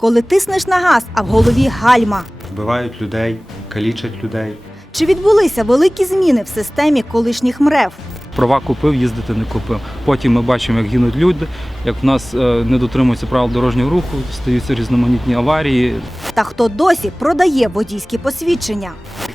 коли тиснеш на газ, а в голові гальма. Вбивають людей, калічать людей. Чи відбулися великі зміни в системі колишніх МРЕВ? Права купив, їздити не купив. Потім ми бачимо, як гинуть люди, як в нас е, не дотримуються правил дорожнього руху, стаються різноманітні аварії. Та хто досі продає водійські посвідчення?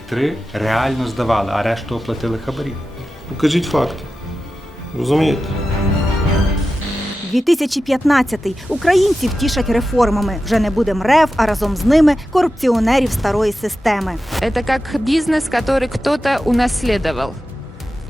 Три реально здавали, а решту оплатили хабарі. Покажіть факти. Розумієте? 2015-й. Українців тішать реформами. Вже не буде МРЕВ, а разом з ними корупціонерів старої системи. Это как бизнес, который кто-то унаследовал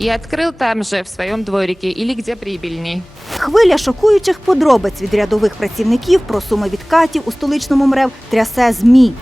и открыл там же, в своем дворике или где прибыльней. Хвиля шокуючих подробиць від рядових працівників про суми відкатів у столичному МРЕВ трясе ЗМІ.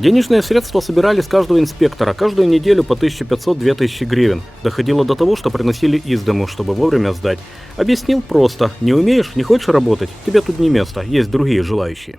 Денежные средства собирали с каждого инспектора каждую неделю по 1500-2000 гривен. Доходило до того, что приносили из дому, чтобы вовремя сдать. Объяснил просто. Не умеешь, не хочешь работать? Тебе тут не место, есть другие желающие.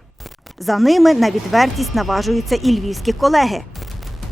За ними на відвертість наважуються і львівські колеги.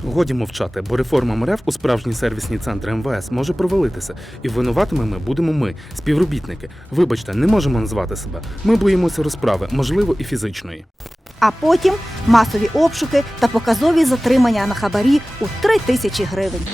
Годі мовчати, бо реформа МРЕВ у справжні сервісні центри МВС може провалитися, і винуватими ми будемо ми, співробітники. Вибачте, не можемо назвати себе. Ми боїмося розправи, можливо, і фізичної. А потім масові обшуки та показові затримання на хабарі у 3 тисячі гривень.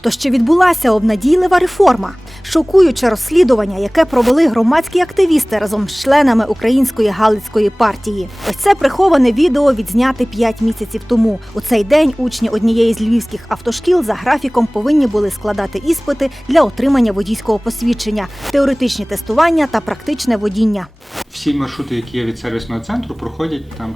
То ще відбулася обнадійлива реформа. Шокуюче розслідування, яке провели громадські активісти разом з членами української галицької партії. Ось це приховане відео відзняти 5 місяців тому. У цей день учні однієї з львівських автошкіл за графіком повинні були складати іспити для отримання водійського посвідчення, теоретичні тестування та практичне водіння. Всі маршрути, які є від сервісного центру, проходять там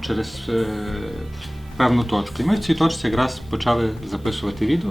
через е, певну точку. І ми в цій точці якраз почали записувати відео.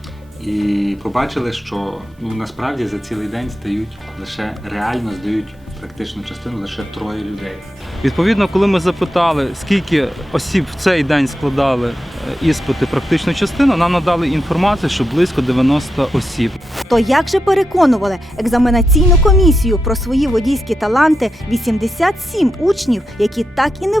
І побачили, що ну, насправді за цілий день здають лише реально здають практичну частину лише троє людей. Відповідно, коли ми запитали, скільки осіб в цей день складали е, іспити практичну частину, нам надали інформацію, що близько 90 осіб. То як же переконували екзаменаційну комісію про свої водійські таланти 87 учнів, які так і не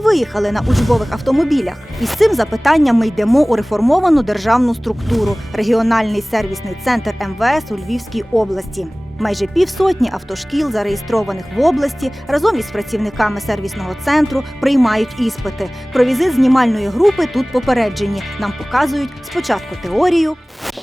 виїхали на учбових автомобілях? І з цим запитанням ми йдемо у реформовану державну структуру регіональний сервісний центр МВС у Львівській області. Майже півсотні автошкіл, зареєстрованих в області, разом із працівниками сервісного центру приймають іспити. Про візит знімальної групи тут попереджені. Нам показують спочатку теорію,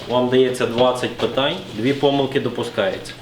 Вам дається 20 питань, дві помилки допускаються.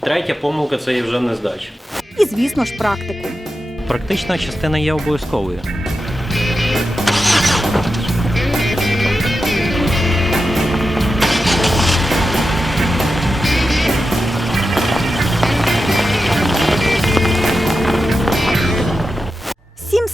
Третя помилка це є вже не здача. і, звісно ж, практику. Практична частина є обов'язковою.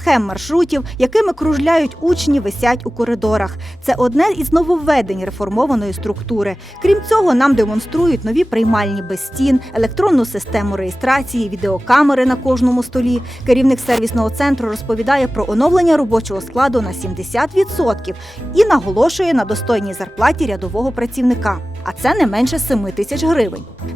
Схем маршрутів, якими кружляють учні, висять у коридорах. Це одне із нововведень реформованої структури. Крім цього, нам демонструють нові приймальні без стін, електронну систему реєстрації, відеокамери на кожному столі. Керівник сервісного центру розповідає про оновлення робочого складу на 70% і наголошує на достойній зарплаті рядового працівника. А це не менше 7 тисяч гривень.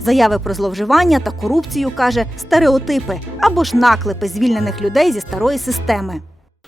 Заяви про зловживання та корупцію каже стереотипи або ж наклепи звільнених людей зі старої системи.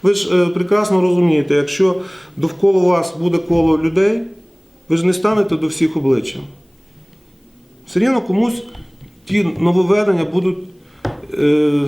Ви ж е, прекрасно розумієте, якщо довкола вас буде коло людей, ви ж не станете до всіх обличчям. Все рівно комусь ті нововведення будуть, е,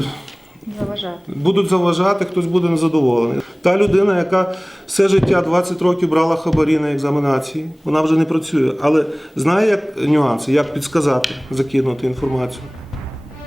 будуть заважати, хтось буде незадоволений. Та людина, яка все життя 20 років брала хабарі на екзаменації, вона вже не працює. Але знає як нюанси, як підсказати, закинути інформацію.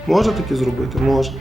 Може таке зробити? Може.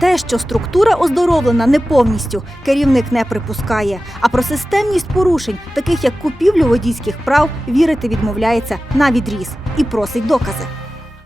Те, що структура оздоровлена не повністю, керівник не припускає. А про системність порушень, таких як купівлю водійських прав, вірити відмовляється на відріз і просить докази.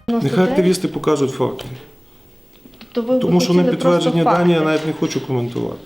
Нехай активісти покажуть факти. То ви Тому що не хотіли підтверджені дані, я навіть не хочу коментувати.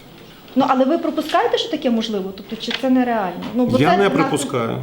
Ну але ви пропускаєте, що таке можливо? Тобто, чи це нереально? Ну бо Я це не припускаю.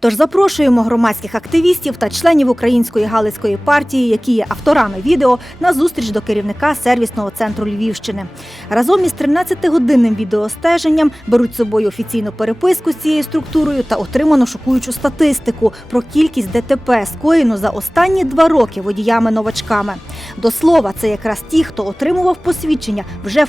Тож запрошуємо громадських активістів та членів Української Галицької партії, які є авторами відео, на зустріч до керівника сервісного центру Львівщини. Разом із 13-годинним відеостеженням беруть з собою офіційну переписку з цією структурою та отриману шокуючу статистику про кількість ДТП скоєну за останні два роки водіями-новачками. До слова, це якраз ті, хто отримував посвідчення вже в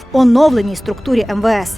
оновленій структурі МВС.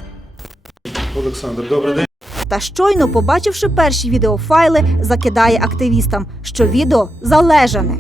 Олександр, добрий день. Та щойно, побачивши перші відеофайли, закидає активістам, що відео залежане.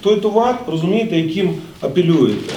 той товар, розумієте, яким апелюєте,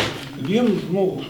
він, ну,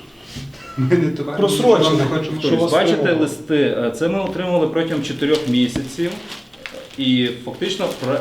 хочу Що Бачите листи, е, це ми отримали протягом 4 місяців. І фактично е,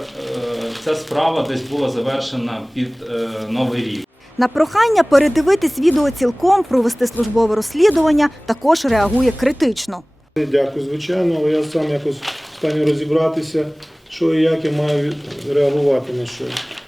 ця справа десь була завершена під е, новий рік. На прохання передивитись відео цілком, провести службове розслідування також реагує критично. Дякую, звичайно, але я сам якось в стані розібратися, що і як я маю реагувати на що.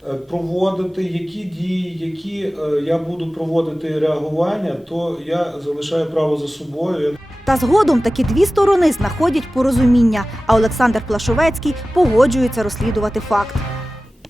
Е, Проводити які дії, які е, я буду проводити реагування, то я залишаю право за собою. Та згодом такі дві сторони знаходять порозуміння, а Олександр Плашовецький погоджується розслідувати факт.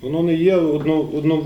Воно не є одно, одно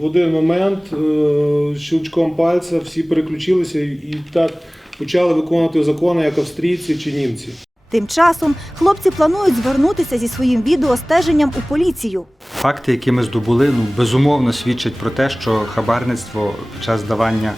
в один момент е, щелчком пальця всі переключилися і, так почали виконувати закони, як австрійці чи німці. Тим часом хлопці планують звернутися зі своїм відеостеженням у поліцію. Факти, які ми здобули, ну безумовно свідчать про те, що хабарництво під час давання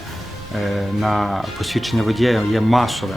е, на посвідчення водія є масовим.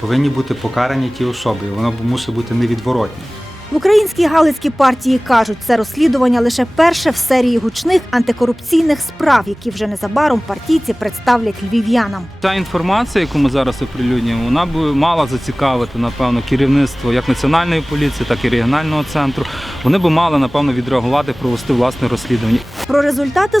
Повинні бути покарані ті особи, і воно мусить бути невідворотне. В українській галицькій партії кажуть, це розслідування лише перше в серії гучних антикорупційних справ, які вже незабаром партійці представлять львів'янам. Та інформація, яку ми зараз оприлюднюємо, вона б мала зацікавити напевно керівництво як національної поліції, так і регіонального центру. Вони б мали напевно відреагувати, провести власне розслідування. Про результати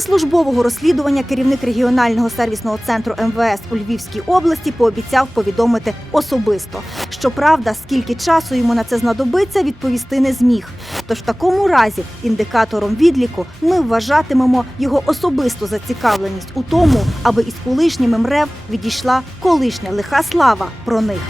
службового розслідування керівник регіонального сервісного центру МВС у Львівській області пообіцяв повідомити особисто. Щоправда, скільки часу йому на це знадобиться, відповісти не зміг. Тож в такому разі індикатором відліку ми вважатимемо його особисту зацікавленість у тому, аби із колишніми МРЕВ відійшла колишня лиха слава про них.